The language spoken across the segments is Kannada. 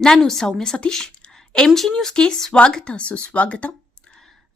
ನಾನು ಸೌಮ್ಯ ಸತೀಶ್ ಎಂಜಿ ನ್ಯೂಸ್ಗೆ ಸ್ವಾಗತ, ಸುಸ್ವಾಗತ.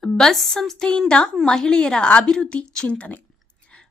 ಬಸ್ ಸಂಸ್ಥೆಯಿಂದ ಮಹಿಳೆಯರ ಅಭಿವೃದ್ಧಿ ಚಿಂತನೆ.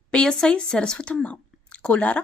ಪಿಎಸ್ಐ ಸರಸ್ವತಮ್ಮ, ಕೋಲಾರ.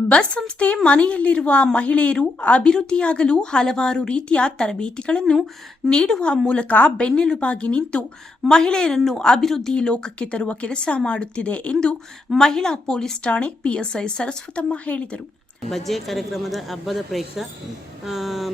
ಬಸ್ ಸಂಸ್ಥೆ ಮನೆಯಲ್ಲಿರುವ ಮಹಿಳೆಯರು ಅಭಿವೃದ್ಧಿಯಾಗಲು ಹಲವಾರು ರೀತಿಯ ತರಬೇತಿಗಳನ್ನು ನೀಡುವ ಮೂಲಕ ಬೆನ್ನೆಲುಬಾಗಿ ನಿಂತು ಮಹಿಳೆಯರನ್ನು ಅಭಿವೃದ್ಧಿ ಲೋಕಕ್ಕೆ ತರುವ ಕೆಲಸ ಮಾಡುತ್ತಿದೆ ಎಂದು ಮಹಿಳಾ ಪೊಲೀಸ್ ಠಾಣೆ ಪಿಎಸ್ಐ ಸರಸ್ವತಮ್ಮ ಹೇಳಿದರು. ಬಜ್ಜೆ ಕಾರ್ಯಕ್ರಮದ ಹಬ್ಬದ ಪ್ರಯುಕ್ತ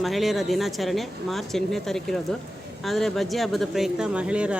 ಮಹಿಳೆಯರ ದಿನಾಚರಣೆ ಮಾರ್ಚ್ ಎಂಟನೇ ತಾರೀಕಿರೋದು. ಆದರೆ ಬಜ್ಜೆ ಹಬ್ಬದ ಪ್ರಯುಕ್ತ ಮಹಿಳೆಯರ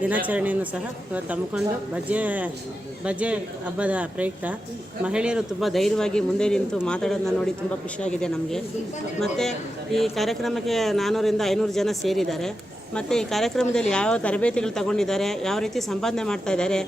ದಿನಾಚರಣೆಯನ್ನು ಸಹ ಇವತ್ತು ಹಮ್ಮಿಕೊಂಡು ಬಜ್ಜೆ ಬಜ್ಜೆ ಹಬ್ಬದ ಪ್ರಯುಕ್ತ ಮಹಿಳೆಯರು ತುಂಬ ಧೈರ್ಯವಾಗಿ ಮುಂದೆ ನಿಂತು ಮಾತಾಡೋದನ್ನ ನೋಡಿ ತುಂಬ ಖುಷಿಯಾಗಿದೆ ನಮಗೆ. ಮತ್ತು ಈ ಕಾರ್ಯಕ್ರಮಕ್ಕೆ ನಾನ್ನೂರಿಂದ ಐನೂರು ಜನ ಸೇರಿದ್ದಾರೆ. ಮತ್ತು ಈ ಕಾರ್ಯಕ್ರಮದಲ್ಲಿ ಯಾವ ತರಬೇತಿಗಳು ತಗೊಂಡಿದ್ದಾರೆ, ಯಾವ ರೀತಿ ಸಂಪಾದನೆ ಮಾಡ್ತಾ ಇದ್ದಾರೆ,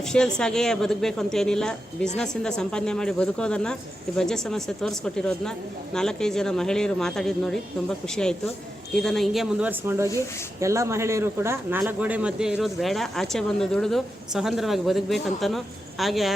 ಅಫಿಷಿಯಲ್ಸ್ ಆಗೇ ಬದುಕಬೇಕು ಅಂತ ಏನಿಲ್ಲ ಬಿಸ್ನೆಸ್ಸಿಂದ ಸಂಪಾದನೆ ಮಾಡಿ ಬದುಕೋದನ್ನು ಈ ಬಜೆ ಸಮಸ್ಯೆ ತೋರಿಸ್ಕೊಟ್ಟಿರೋದನ್ನ ನಾಲ್ಕೈದು ಜನ ಮಹಿಳೆಯರು ಮಾತಾಡಿದ್ದು ನೋಡಿ ತುಂಬ ಖುಷಿಯಾಯಿತು ಇದನ್ನು ಹಿಂಗೆ ಮುಂದುವರಿಸ್ಕೊಂಡೋಗಿ ಎಲ್ಲ ಮಹಿಳೆಯರು ಕೂಡ ನಾಲ್ಕು ಗೋಡೆ ಮಧ್ಯೆ ಇರೋದು ಬೇಡ, ಆಚೆ ಬಂದು ದುಡಿದು ಸ್ವತಂತ್ರವಾಗಿ ಬದುಕಬೇಕಂತನೂ ಹಾಗೆ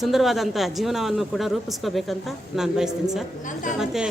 ಸುಂದರವಾದಂಥ ಜೀವನವನ್ನು ಕೂಡ ರೂಪಿಸ್ಕೋಬೇಕಂತ ನಾನು ಬಯಸ್ತೀನಿ ಸರ್. ಮತ್ತು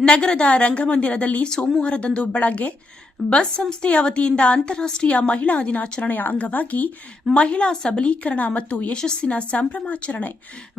ನಗರದ ರಂಗಮಂದಿರದಲ್ಲಿ ಸೋಮವಾರದಂದು ಬೆಳಗ್ಗೆ ಬಸ್ ಸಂಸ್ಥೆಯ ವತಿಯಿಂದ ಅಂತಾರಾಷ್ಟ್ರೀಯ ಮಹಿಳಾ ದಿನಾಚರಣೆಯ ಅಂಗವಾಗಿ ಮಹಿಳಾ ಸಬಲೀಕರಣ ಮತ್ತು ಯಶಸ್ಸಿನ ಸಂಭ್ರಮಾಚರಣೆ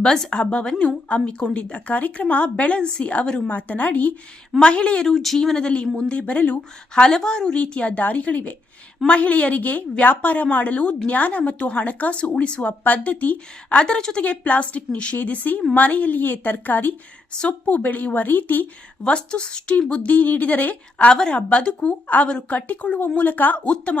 ಬಸ್ ಹಬ್ಬವನ್ನು ಹಮ್ಮಿಕೊಂಡಿದ್ದ ಕಾರ್ಯಕ್ರಮ ಬೆಳಗಿಸಿ ಅವರು ಮಾತನಾಡಿ, ಮಹಿಳೆಯರು ಜೀವನದಲ್ಲಿ ಮುಂದೆ ಬರಲು ಹಲವಾರು ರೀತಿಯ ದಾರಿಗಳಿವೆ. ಮಹಿಳೆಯರಿಗೆ ವ್ಯಾಪಾರ ಮಾಡಲು ಜ್ಞಾನ ಮತ್ತು ಹಣಕಾಸು ಉಳಿಸುವ ಪದ್ಧತಿ, ಅದರ ಜೊತೆಗೆ ಪ್ಲಾಸ್ಟಿಕ್ ನಿಷೇಧಿಸಿ ಮನೆಯಲ್ಲಿಯೇ ತರಕಾರಿ, ಸೊಪ್ಪು ಬೆಳೆಯುವ ರೀತಿ ವಸ್ತುಸೃಷ್ಟಿ ಬುದ್ಧಿ ನೀಡಿದರೆ ಅವರ ಬದುಕು ಅವರು ಕಟ್ಟಿಕೊಳ್ಳುವ ಮೂಲಕ ಉತ್ತಮ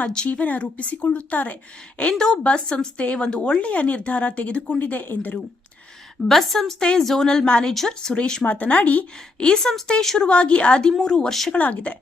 ಜೀವನ ರೂಪಿಸಿಕೊಳ್ಳುತ್ತಾರೆ ಎಂದು ಬಸ್ ಸಂಸ್ಥೆ ಒಂದು ಒಳ್ಳೆಯ ನಿರ್ಧಾರ ತೆಗೆದುಕೊಂಡಿದೆ ಎಂದರು. ಬಸ್ ಸಂಸ್ಥೆ ಝೋನಲ್ ಮ್ಯಾನೇಜರ್ ಸುರೇಶ್ ಮಾತನಾಡಿ, ಈ ಸಂಸ್ಥೆ ಶುರುವಾಗಿ ಹದಿಮೂರು ವರ್ಷಗಳಾಗಿದೆ.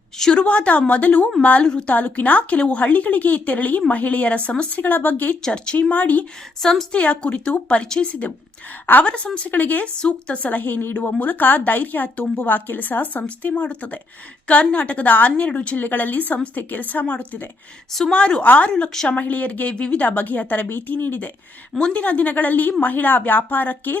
ಶುರುವಾದ ಮೊದಲು ಮಾಲೂರು ತಾಲೂಕಿನ ಕೆಲವು ಹಳ್ಳಿಗಳಿಗೆ ತೆರಳಿ ಮಹಿಳೆಯರ ಸಮಸ್ಯೆಗಳ ಬಗ್ಗೆ ಚರ್ಚೆ ಮಾಡಿ ಸಂಸ್ಥೆಯ ಕುರಿತು ಪರಿಚಯಿಸಿದೆವು. ಅವರ ಸಂಸ್ಥೆಗಳಿಗೆ ಸೂಕ್ತ ಸಲಹೆ ನೀಡುವ ಮೂಲಕ ಧೈರ್ಯ ತುಂಬುವ ಕೆಲಸ ಸಂಸ್ಥೆ ಮಾಡುತ್ತದೆ. ಕರ್ನಾಟಕದ ಹನ್ನೆರಡು ಜಿಲ್ಲೆಗಳಲ್ಲಿ ಸಂಸ್ಥೆ ಕೆಲಸ ಮಾಡುತ್ತಿದೆ. ಸುಮಾರು ಆರು ಲಕ್ಷ ಮಹಿಳೆಯರಿಗೆ ವಿವಿಧ ಬಗೆಯ ತರಬೇತಿ ನೀಡಿದೆ. ಮುಂದಿನ ದಿನಗಳಲ್ಲಿ ಮಹಿಳಾ ವ್ಯಾಪಾರಕ್ಕೆ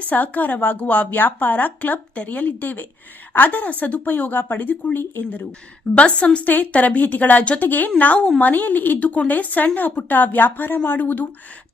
ಸಹಕಾರವಾಗುವ ವ್ಯಾಪಾರ ಕ್ಲಬ್ ತೆರೆಯಲಿದ್ದೇವೆ. ಅದರ ಸದುಪಯೋಗ ಪಡೆದುಕೊಳ್ಳಿ ಎಂದರು. ಬಸ್ ಸಂಸ್ಥೆ ತರಬೇತಿಗಳ ಜೊತೆಗೆ ನಾವು ಮನೆಯಲ್ಲಿ ಇದ್ದುಕೊಂಡೇ ಸಣ್ಣ ಪುಟ್ಟ ವ್ಯಾಪಾರ ಮಾಡುವುದು,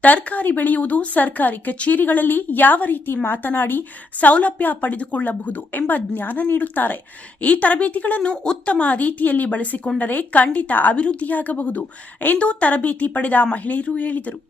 ತರಕಾರಿ ಬೆಳೆಯುವುದು, ಸರ್ಕಾರಿ ಕಚೇರಿಗಳಲ್ಲಿ ಯಾವ ರೀತಿ ಮಾತನಾಡಿ ಸೌಲಭ್ಯ ಪಡೆದುಕೊಳ್ಳಬಹುದು ಎಂಬ ಜ್ಞಾನ ನೀಡುತ್ತಾರೆ ಈ ತರಬೇತಿಗಳನ್ನು ಉತ್ತಮ ರೀತಿಯಲ್ಲಿ ಬಳಸಿಕೊಂಡರೆ ಖಂಡಿತ ಅಭಿವೃದ್ಧಿಯಾಗಬಹುದು ಎಂದು ತರಬೇತಿ ಪಡೆದ ಮಹಿಳೆಯರು ಹೇಳಿದರು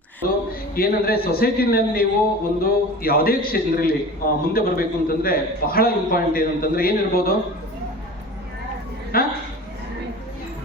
ಏನಂದ್ರೆ ಸೊಸೈಟಿನಲ್ಲಿ ನೀವು ಒಂದು ಯಾವುದೇ ಕ್ಷೇತ್ರದಲ್ಲಿ ಮುಂದೆ ಬರಬೇಕು ಅಂತಂದ್ರೆ ಬಹಳ ಇಂಪಾರ್ಟೆಂಟ್ ಏನಂತಂದ್ರೆ ಏನಿರ್ಬೋದು?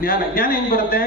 ಜ್ಞಾನ. ಜ್ಞಾನ ಹೆಂಗ್ ಬರುತ್ತೆ?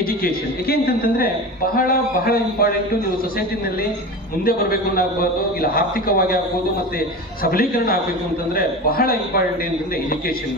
ಎಜುಕೇಶನ್ ಯಾಕೆ ಅಂತಂತಂದ್ರೆ ಬಹಳ ಬಹಳ ಇಂಪಾರ್ಟೆಂಟ್ ನೀವು ಸೊಸೈಟಿನಲ್ಲಿ ಮುಂದೆ ಬರಬೇಕು ಆಗ್ಬೋದು ಇಲ್ಲ ಆರ್ಥಿಕವಾಗಿ ಆಗ್ಬೋದು ಮತ್ತೆ ಸಬಲೀಕರಣ ಆಗ್ಬೇಕು ಅಂತಂದ್ರೆ ಬಹಳ ಇಂಪಾರ್ಟೆಂಟ್ ಏನಂತಂದ್ರೆ ಎಜುಕೇಶನ್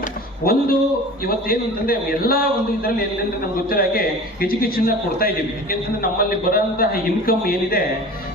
ಒಂದು, ಇವತ್ತೇನು ಅಂತಂದ್ರೆ ಎಲ್ಲಾ ಒಂದು ಇದರಲ್ಲಿ ಏನಂದ್ರೆ ನಮ್ಗೆ ಗೊತ್ತಿರೋ ಹಾಗೆ ಎಜುಕೇಶನ್ ಕೊಡ್ತಾ ಇದೀವಿ ಯಾಕೆಂತಂದ್ರೆ ನಮ್ಮಲ್ಲಿ ಬರೋಂತಹ ಇನ್ಕಮ್ ಏನಿದೆ,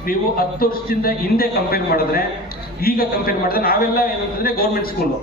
ನೀವು ಹತ್ತು ವರ್ಷದಿಂದ ಹಿಂದೆ ಕಂಪೇರ್ ಮಾಡಿದ್ರೆ, ಈಗ ಕಂಪೇರ್ ಮಾಡಿದ್ರೆ ನಾವೆಲ್ಲ ಏನಂತಂದ್ರೆ ಗೌರ್ಮೆಂಟ್ ಸ್ಕೂಲು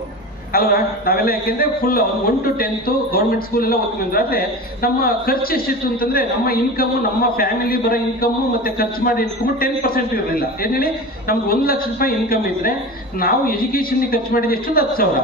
ಅಲ್ವಾ ನಾವೆಲ್ಲ ಯಾಕೆಂದ್ರೆ full one to tenth government school ಎಲ್ಲ ಓದ್ಕೊಂಡ್ರೆ ಆದ್ರೆ ನಮ್ಮ ಖರ್ಚು ಎಷ್ಟಿತ್ತು ಅಂತಂದ್ರೆ ನಮ್ಮ ಇನ್ಕಮ್ ನಮ್ಮ ಫ್ಯಾಮಿಲಿ ಬರೋ ಇನ್ಕಮ್ ಮತ್ತೆ ಖರ್ಚು ಮಾಡಿ ಇನ್ಕಮ್ ಟೆನ್ ಪರ್ಸೆಂಟ್ ಇರಲಿಲ್ಲ. ಏನೇಳಿ ನಮ್ಗೆ ಒಂದು ಲಕ್ಷ ರೂಪಾಯಿ ಇನ್ಕಮ್ ಇದ್ರೆ ನಾವು ಎಜುಕೇಶನ್ ಖರ್ಚು ಮಾಡಿದ ಎಷ್ಟು ಹತ್ತು ಸಾವಿರ.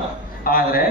ಆದ್ರೆ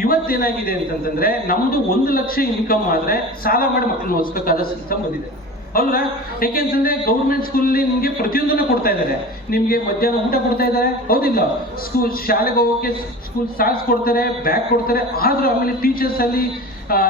ಇವತ್ತೇನಾಗಿದೆ ಅಂತಂದ್ರೆ ನಮ್ದು ಒಂದು ಲಕ್ಷ ಇನ್ಕಮ್ ಆದ್ರೆ ಸಾಲ ಮಾಡಿ ಮಕ್ಕಳನ್ನ ಓದಿಸ್ಬೇಕಾದ ಸಿಸ್ಟಮ್ ಬಂದಿದೆ. ಅಲ್ವಾ ಯಾಕೆಂತಂದ್ರೆ ಗೌರ್ಮೆಂಟ್ ಸ್ಕೂಲ್ ನಿಮ್ಗೆ ಪ್ರತಿಯೊಂದನ್ನು ಕೊಡ್ತಾ ಇದ್ದಾರೆ. ನಿಮ್ಗೆ ಮಧ್ಯಾಹ್ನ ಊಟ ಕೊಡ್ತಾ ಇದ್ದಾರೆ. ಹೌದಿಲ್ಲ? ಸ್ಕೂಲ್ ಶಾಲೆಗೆ ಹೋಗೋಕೆ ಸ್ಕೂಲ್ ಸಾಕ್ಸ್ ಕೊಡ್ತಾರೆ ಬ್ಯಾಗ್ ಕೊಡ್ತಾರೆ. ಆದ್ರೂ ಆಮೇಲೆ ಟೀಚರ್ಸ್ ಅಲ್ಲಿ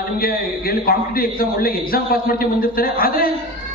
ನಿಮ್ಗೆ ಎಲ್ಲಿ ಕಾಂಪಿಟೇಟಿವ್ ಎಕ್ಸಾಮ್ ಒಳ್ಳೆ ಎಕ್ಸಾಮ್ ಪಾಸ್ ಮಾಡ್ಕೊಂಡು ಬಂದಿರ್ತಾರೆ. ಆದ್ರೆ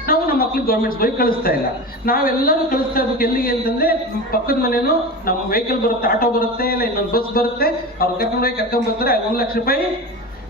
ನಾವು ನಮ್ಮ ಮಕ್ಳಿಗೆ ಗೌರ್ಮೆಂಟ್ ಬೈಕ್ ಕಳಿಸ್ತಾ ಇಲ್ಲ. ನಾವೆಲ್ಲರೂ ಕಳಿಸ್ತಾ ಇರ್ಬೇಕು ಎಲ್ಲಿಗೆ ಅಂತಂದ್ರೆ ಪಕ್ಕದ ಮನೇನು ನಮ್ಮ ವೆಹಿಕಲ್ ಬರುತ್ತೆ ಆಟೋ ಬರುತ್ತೆ, ಇಲ್ಲ ಇನ್ನೊಂದು ಬಸ್ ಬರುತ್ತೆ. ಅವ್ರು ಕರ್ಕೊಂಡೋಗಿ ಕರ್ಕೊಂಡ್ ಬರ್ತಾರೆ, ಒಂದ್ ಲಕ್ಷ ರೂಪಾಯಿ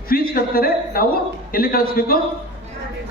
ಫೀಸ್ ಕಟ್ತಾರೆ. ನಾವು ಎಲ್ಲಿ ಕಳಿಸ್ಬೇಕು?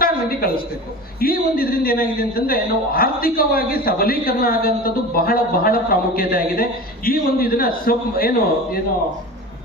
ಕಾನ್ವೆಂಟಿಗೆ ಕಳಿಸ್ಬೇಕು ಈ ಒಂದು ಇದರಿಂದ ಏನಾಗಿದೆ ಅಂತಂದ್ರೆ ನಾವು ಆರ್ಥಿಕವಾಗಿ ಸಬಲೀಕರಣ ಆಗಂತದ್ದು ಬಹಳ ಬಹಳ ಪ್ರಾಮುಖ್ಯತೆ ಆಗಿದೆ. ಈ ಒಂದು ಇದನ್ನ ಸಬ್ ಏನು ಏನು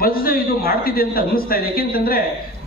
ಬಜ್ ಇದು ಮಾಡ್ತಿದೆ ಅಂತ ಅನ್ನಿಸ್ತಾ ಇದೆ. ಯಾಕೆಂತಂದ್ರೆ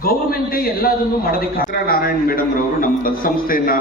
ಗೌರ್ಮೆಂಟ್ ಎಲ್ಲದನ್ನು ಮಾಡೋದಕ್ಕೆ ನಾರಾಯಣ್ ಮೇಡಮ್ ರವರು ನಮ್ಮ ಬಸ್ ಸಂಸ್ಥೆಯನ್ನ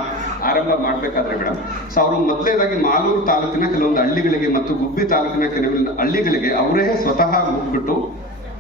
ಆರಂಭ ಮಾಡ್ಬೇಕಾದ್ರೆ ಮೇಡಮ್ ಸೊ ಅವರು ಮೊದಲೇದಾಗಿ ಮಾಲೂರು ತಾಲೂಕಿನ ಕೆಲವೊಂದು ಹಳ್ಳಿಗಳಿಗೆ ಮತ್ತು ಗುಬ್ಬಿ ತಾಲೂಕಿನ ಕೆಲವೊಂದು ಹಳ್ಳಿಗಳಿಗೆ ಅವರೇ ಸ್ವತಃ ಹೋಗ್ಬಿಟ್ಟು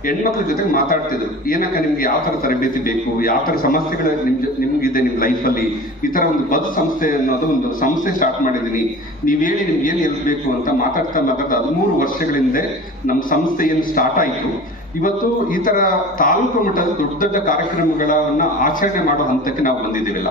ಹೆಣ್ಮಕ್ಳ ಜೊತೆಗೆ ಮಾತಾಡ್ತಿದ್ರು. ಏನಕ್ಕ ನಿಮ್ಗೆ ಯಾವ ತರ ತರಬೇತಿ ಬೇಕು? ಯಾವ ತರ ಸಮಸ್ಯೆಗಳು ನಿಮ್ ನಿಮ್ಗಿದೆ ನಿಮ್ ಲೈಫಲ್ಲಿ? ಈ ತರ ಒಂದು ಬದ್ ಸಂಸ್ಥೆ ಅನ್ನೋದು ಒಂದು ಸಂಸ್ಥೆ ಸ್ಟಾರ್ಟ್ ಮಾಡಿದೀನಿ. ನೀವ್ ಹೇಳಿ ನಿಮ್ಗೆ ಏನ್ ಹೆಲ್ಪ್ ಬೇಕು ಅಂತ ಮಾತಾಡ್ತಾ ಮಾತಾಡ್ತಾ ಹದಿಮೂರು ವರ್ಷಗಳ ಹಿಂದೆ ನಮ್ಮ ಸಂಸ್ಥೆ ಏನು ಸ್ಟಾರ್ಟ್ ಆಯ್ತು. ಇವತ್ತು ಈ ತರ ತಾಲೂಕು ಮಟ್ಟದ ದೊಡ್ಡ ದೊಡ್ಡ ಕಾರ್ಯಕ್ರಮಗಳನ್ನ ಆಚರಣೆ ಮಾಡೋ ಹಂತಕ್ಕೆ ನಾವು ಬಂದಿದ್ದೀವಿಲ್ಲ.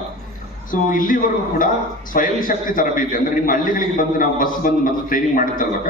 ಸೊ ಇಲ್ಲಿವರೆಗೂ ಕೂಡ ಸ್ವಯಂ ಶಕ್ತಿ ತರಬೇತಿ ಅಂದ್ರೆ ನಿಮ್ಮ ಹಳ್ಳಿಗಳಿಗೆ ಬಂದು ನಾವು ಬಸ್ ಬಂದು ಮತ್ತೆ ಟ್ರೈನಿಂಗ್ ಮಾಡಿದ್ದಲ್ವಾಗ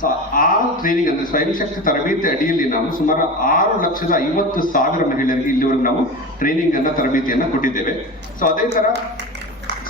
ಸೊ ಆ ಟ್ರೈನಿಂಗ್ ಅಂದ್ರೆ ಸ್ವಯಂ ಶಕ್ತಿ ತರಬೇತಿ ಅಡಿಯಲ್ಲಿ ನಾವು ಸುಮಾರು ಆರು ಲಕ್ಷದ ಐವತ್ತು ಸಾವಿರ ಮಹಿಳೆಯರಿಗೆ ಇಲ್ಲಿವರೆಗೂ ನಾವು ಟ್ರೈನಿಂಗ್ ಅನ್ನ, ತರಬೇತಿಯನ್ನ ಕೊಟ್ಟಿದ್ದೇವೆ. ಸೊ ಅದೇ ತರ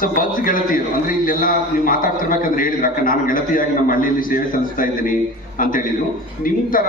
ಸೊ ಬಸ್ ಗೆಳತಿಯರು, ಅಂದ್ರೆ ಇಲ್ಲೆಲ್ಲ ನೀವು ಮಾತಾಡ್ತಿರ್ಬೇಕಂದ್ರೆ ಹೇಳಿದ್ರು, ಅಕ್ಕ, ನಾನು ಗೆಳತಿಯಾಗಿ ನಮ್ಮ ಹಳ್ಳಿಯಲ್ಲಿ ಸೇವೆ ಸಲ್ಲಿಸ್ತಾ ಇದ್ದೀನಿ ಅಂತ ಹೇಳಿದ್ರು. ನಿಮ್ ತರ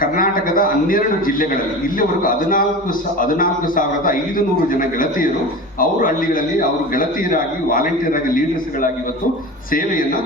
ಕರ್ನಾಟಕದ ಹನ್ನೆರಡು ಜಿಲ್ಲೆಗಳಲ್ಲಿ ಇಲ್ಲಿವರೆಗೂ ಹದಿನಾಲ್ಕು ಹದಿನಾಲ್ಕು ಸಾವಿರದ ಐದು ನೂರು ಜನ ಗೆಳತಿಯರು ಅವ್ರ ಹಳ್ಳಿಗಳಲ್ಲಿ ಅವ್ರ ಗೆಳತಿಯರಾಗಿ ವಾಲಂಟಿಯರ್ ಆಗಿ ಲೀಡರ್ಸ್ ಗಳಾಗಿ ಇವತ್ತು ಸೇವೆಯನ್ನ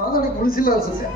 ಮಾತಾಡಕ್ಕೆ ಉಳಿಸಿಲ್ಲ ಅನ್ಸುತ್ತೆ.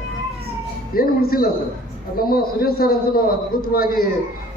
ಏನು ಉಳಿಸಿಲ್ಲ ಸರ್ ನಮ್ಮ ಸುರೇಶ್ ಸರ್ ಅಂತೂ ಅದ್ಭುತವಾಗಿ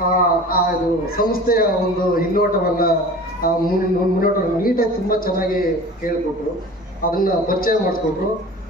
ಆ, ಸಂಸ್ಥೆಯ ಒಂದು ಹಿನ್ನೋಟವನ್ನ ಮುನ್ನೋಟವನ್ನು ನೀಟಾಗಿ ತುಂಬ ಚೆನ್ನಾಗಿ ಹೇಳ್ಕೊಟ್ರು ಅದನ್ನ ಪರಿಚಯ ಮಾಡಿಸ್ಕೊಟ್ರು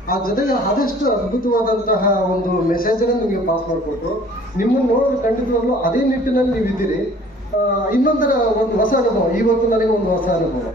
ಆ ಜೊತೆಗೆ ಆದಷ್ಟು ಅದ್ಭುತವಾದಂತಹ ಒಂದು ಮೆಸೇಜನ್ನು ನಿಮಗೆ ಪಾಸ್ ಮಾಡಿಕೊಟ್ಟು ನಿಮ್ಮನ್ನು ನೋಡಿದ್ರೆ ಖಂಡಿತವಾಗ್ಲೂ ಅದೇ ನಿಟ್ಟಿನಲ್ಲಿ ನೀವು ಇದ್ದೀರಿ. ಇನ್ನೊಂದರ ಒಂದು ಹೊಸ ಅನುಭವ ಇವತ್ತು ನನಗೆ ಒಂದು ಹೊಸ ಅನುಭವ.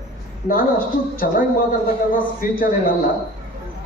ನಾನು ಅಷ್ಟು ಚೆನ್ನಾಗಿ ಮಾತಾಡ್ತಕ್ಕಂಥ ಸ್ಪೀಚರ್ ಏನಲ್ಲ,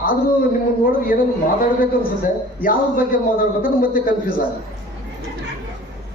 ಆದರೂ ನಿಮ್ಮನ್ನು ನೋಡಿ ಏನಾದ್ರು ಮಾತಾಡ್ಬೇಕು ಅನ್ಸುತ್ತೆ. ಯಾವ ಬಗ್ಗೆ ಮಾತಾಡ್ಬೇಕಂದ್ರೆ ಮತ್ತೆ ಕನ್ಫ್ಯೂಸ್ ಆಗುತ್ತೆ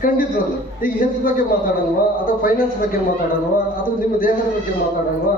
ಖಂಡಿತವಾಗ್ಲು ಈಗ ಹೆಲ್ತ್ ಬಗ್ಗೆ ಮಾತಾಡೋಣ ಅಥವಾ ಫೈನಾನ್ಸ್ ಬಗ್ಗೆ ಮಾತಾಡೋಣ ಅಥವಾ ನಿಮ್ಮ ದೇಹದ ಬಗ್ಗೆ ಮಾತಾಡೋಣ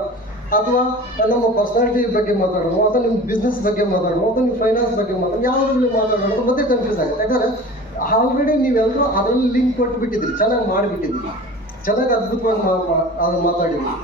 ಅಥವಾ ನಮ್ಮ ಪರ್ಸನಾಲಿಟಿ ಬಗ್ಗೆ ಮಾತಾಡೋಣ, ಅಥವಾ ನಿಮ್ಮ ಬಿಸ್ನೆಸ್ ಬಗ್ಗೆ ಮಾತಾಡೋಣ, ಅಥವಾ ನಿಮ್ಮ ಫೈನಾನ್ಸ್ ಬಗ್ಗೆ ಮಾತಾಡೋಣ, ಯಾವುದ್ರಲ್ಲಿ ಮಾತಾಡೋಣ ಮತ್ತೆ ಕನ್ಫ್ಯೂಸ್ ಆಗುತ್ತೆ ಯಾಕಂದ್ರೆ ಆಲ್ರೆಡಿ ನೀವೆಲ್ಲರೂ ಅದರಲ್ಲಿ ಲಿಂಕ್ ಕೊಟ್ಟು ಬಿಟ್ಟಿದ್ರಿ ಚೆನ್ನಾಗಿ ಮಾಡಿಬಿಟ್ಟಿದ್ದೀರಿ. ಚೆನ್ನಾಗಿ ಅದ್ಭುತವಾಗಿ ಅದನ್ನು ಮಾತಾಡಿದ್ರಿ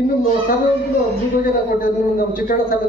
ಇನ್ನು ಸರ್ ಅದ್ಭುತವಾಗಿ ನಾವು ಕೊಟ್ಟಿದ್ದು ನಮ್ಮ ಚಿಕ್ಕಣ್ಣ ಸರ್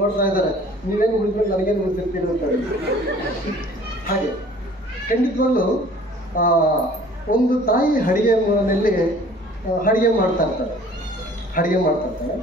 ನೋಡ್ತಾ ಇದ್ದಾರೆ. ನೀವೇನು ಉಳಿದ್ಮೇಲೆ ನನಗೇನು ಉಳಿದಿರ್ತೀರಿ ಅಂತ ಹಾಗೆ, ಖಂಡಿತವಾಗ್ಲೂ ಒಂದು ತಾಯಿ ಅಡಿಗೆ ಮನೆಯಲ್ಲಿ ಅಡಿಗೆ ಮಾಡ್ತಾ ಇರ್ತಾರೆ. ಅಡಿಗೆ ಮಾಡ್ತಾ ಇರ್ತಾರೆ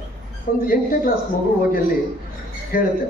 ಒಂದು ಎಂಟನೇ ಕ್ಲಾಸ್ ಮಗು ಹೋಗಿ ಅಲ್ಲಿ ಹೇಳುತ್ತೆ,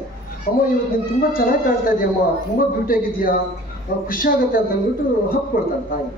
ಅಮ್ಮ ಇವತ್ತು ನೀನು ತುಂಬ ಚೆನ್ನಾಗಿ ಕಾಣ್ತಾ ಇದೆಯಮ್ಮ ತುಂಬ ಖುಷಿ ಆಗುತ್ತೆ ಅಂತ ಅಂದ್ಬಿಟ್ಟು ಕೊಡ್ತಾನೆ ತಾಯಿ.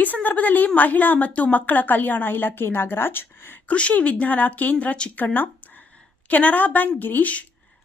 ಈ ಸಂದರ್ಭದಲ್ಲಿ ಮಹಿಳಾ ಮತ್ತು ಮಕ್ಕಳ ಕಲ್ಯಾಣ ಇಲಾಖೆ ನಾಗರಾಜ್, ಕೃಷಿ ವಿಜ್ಞಾನ ಕೇಂದ್ರ ಚಿಕ್ಕಣ್ಣ, ಕೆನರಾ ಬ್ಯಾಂಕ್ ಗಿರೀಶ್,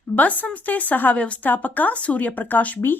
ಬಸ್ ಸಂಸ್ಥೆ ಸಹ ವ್ಯವಸ್ಥಾಪಕ ಸೂರ್ಯಪ್ರಕಾಶ್ ಬಿ,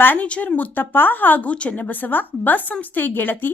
ಮ್ಯಾನೇಜರ್ ಮುತ್ತಪ್ಪ ಹಾಗೂ ಚೆನ್ನಬಸವ, ಬಸ್ ಸಂಸ್ಥೆ ಗೆಳತಿ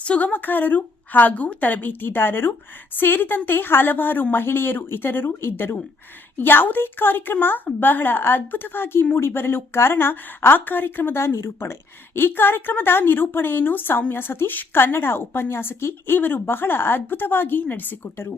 ಸುಗಮಕಾರರು ಹಾಗೂ ತರಬೇತಿದಾರರು ಸೇರಿದಂತೆ ಹಲವಾರು ಮಹಿಳೆಯರು ಇತರರು ಇದ್ದರು. ಯಾವುದೇ ಕಾರ್ಯಕ್ರಮ ಬಹಳ ಅದ್ಭುತವಾಗಿ ಮೂಡಿಬರಲು ಕಾರಣ ಆ ಕಾರ್ಯಕ್ರಮದ ನಿರೂಪಣೆ. ಈ ಕಾರ್ಯಕ್ರಮದ ನಿರೂಪಣೆಯನ್ನು ಸೌಮ್ಯ ಸತೀಶ್, ಕನ್ನಡ ಉಪನ್ಯಾಸಕಿ ಇವರು ಬಹಳ ಅದ್ಭುತವಾಗಿ ನಡೆಸಿಕೊಟ್ಟರು.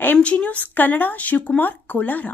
MG news Kannada, Shivakumar, Kolar.